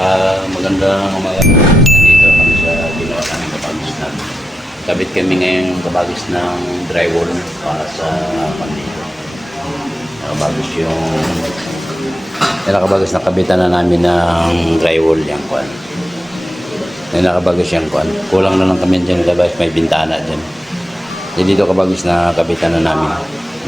Ah, magandang umaga. Nandito kami sa ginawa namin kabagis na. Kabit kami ngayong kabagis ng drywall para sa pandito. Nakabagis yung nakabagis na kabitan na namin ng drywall yung kwan. May nakabagis yung kwan. Kulang na lang kami dyan kabagis may bintana dyan. Jadi dito kabagis na kabitan na namin.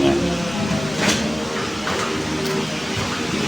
Yan.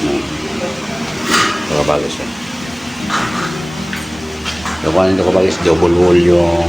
Yan. Ito kabagis yan. So kung ano ito kabagis, double wall yung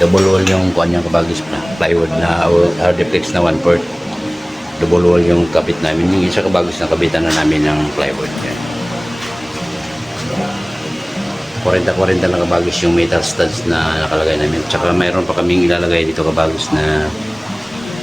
double wall yung kung yung kabagis na plywood na hardiplex na one port. Double wall yung kapit namin. Yung isa kabagis na kabitan na namin ng plywood. Yan. 40-40 lang kabagis yung metal studs na nakalagay namin. Tsaka mayroon pa kaming ilalagay dito kabagis na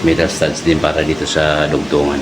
metal studs din para dito sa dugtungan.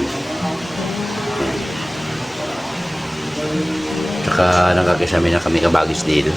Tsaka nakakisami na kami kabagis dito.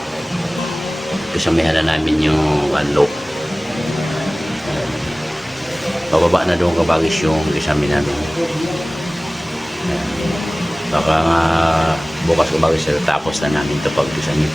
Kasamihan na namin yung unlock. Pababa na doon kabagis yung kisami namin. Ayan. Baka nga bukas kabagis tapos na namin ito pag-kisami.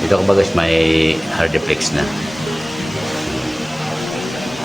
Ito kabagis may hardiplex na.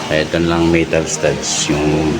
Kaya ito lang metal studs yung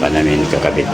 pa namin kakabit.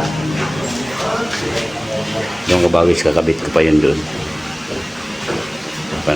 Yung kabagis kakabit ko pa yun doon. Pa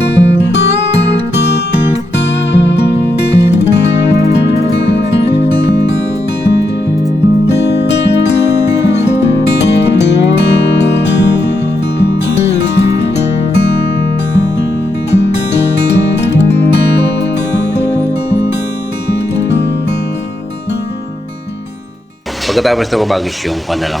Pagkatapos ito kabagis yung kwan lang.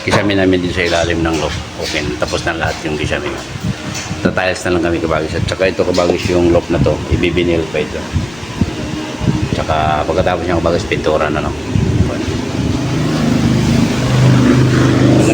Kisami namin din sa ilalim ng loft. Okay, tapos na lahat yung kisami. Sa tiles na lang kami kabagis. At saka ito kabagis yung loft na to. Ibibinil pa ito. Tsaka pagkatapos niya kabagis, pintura na lang.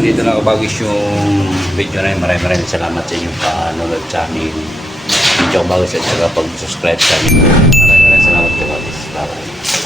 Dito na kabagis yung video na yun. Maraming maraming salamat sa inyong panonood sa amin. Video kabagis at saka pag-subscribe sa amin. Maraming maraming salamat kabagis. Bye.